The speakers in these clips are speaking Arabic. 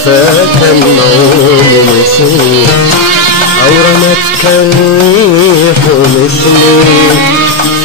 جفاك النوم نسوني أو رمتك الريح مثلي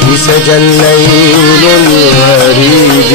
في سجى الليل الوريد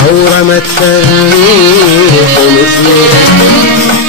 أو رمتك الريح مثلي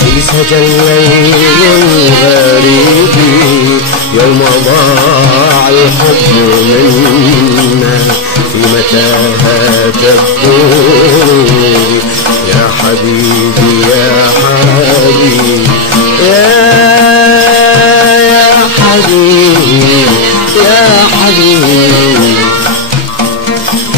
في سجى الليل الغريب يوم ضاع الحب منا في متاهات الدور.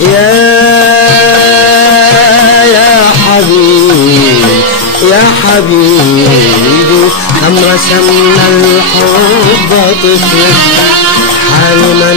يا يا حبيبي يا حبيبي كم رسمنا الحب طفل حالما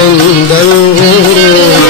عند الغروب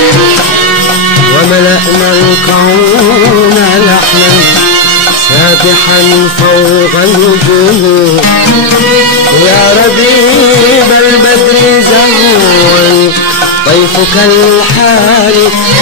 وملأنا الكون لحنا سابحا فوق الجنوب يا ربيب البدر زهوا طيفك الحال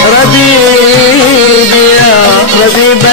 ربيب يا ربيب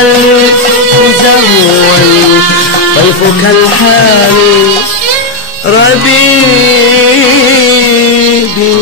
زهوا طيفك الحال ربيبي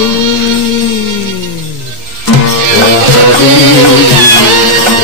يا حبيبي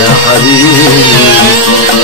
يا حبيبي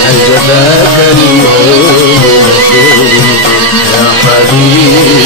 هل جفاك اليوم؟ يا حبيبي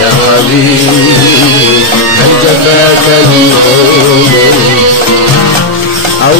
يا حبيبي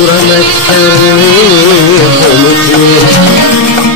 رمتك الريح مثلي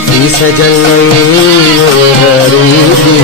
في سجى الليل غريبي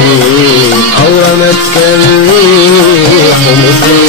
أو رمتك الريح مثلي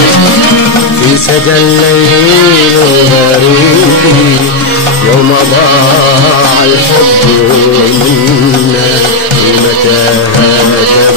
في سجى الليل غريبي يوم ضاع الحب منا في متاهات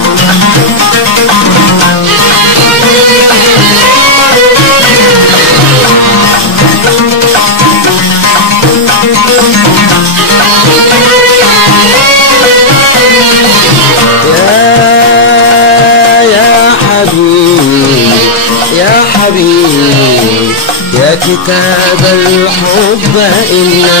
يا حبيبي يا كتاب الحب إلا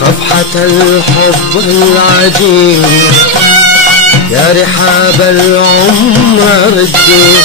صفحة الحب العجيب. يا رحاب العمر الدين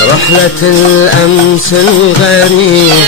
رحلة الأمس الغريب.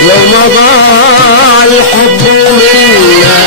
يوم ضاع الحب منا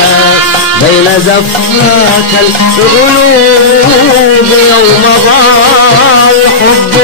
بين زفاك القلوب يوم ضاع. الحب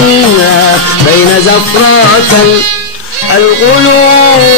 منا بين زفرات القلوب.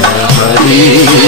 يا حبيبي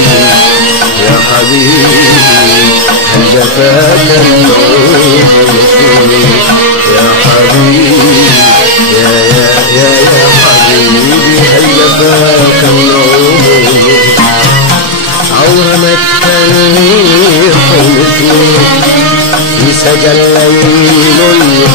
يا حبيبي هل جفاك النور؟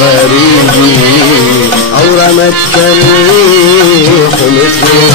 الغريب عورمت الريح مثلي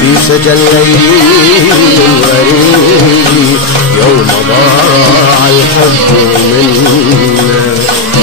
في سجى الليل الغريب يوم ضاع الحب منا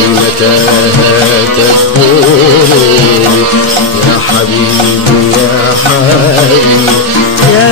متاهات الدور يا حبيبي يا حبيبي يا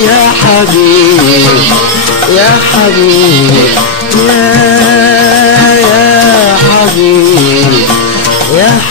يا حبيبي يا حبيبي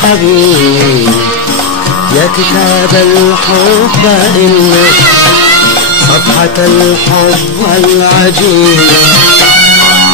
يا حبيبي يا كتاب الحب إن صفحة الحب العجيب.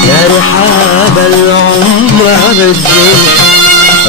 يا رحاب العمر بدي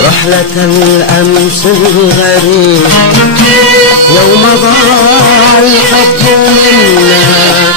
رحلة الأمس الغريب. يوم ضاع الحب منا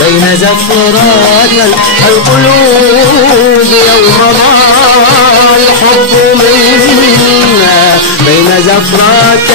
بين زفرات القلوب يوم ضاع الحب منا زفرات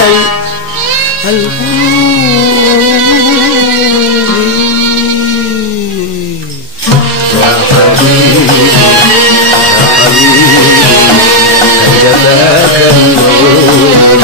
القلوب يا حبيبي يا حبيبي جفاك النور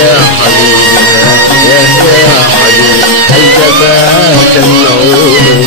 يا حبيبي يا حبيبي هل جفاك النور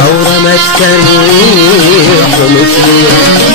أورمتك الريح مثلي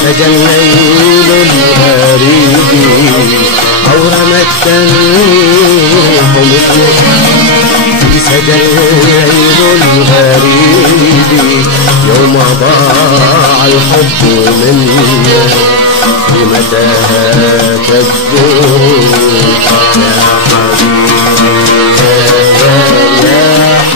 سجى الليل الغريب الريح مثلي في سجى الليل الغريب يوم ضاع الحب منا في متاهات الدور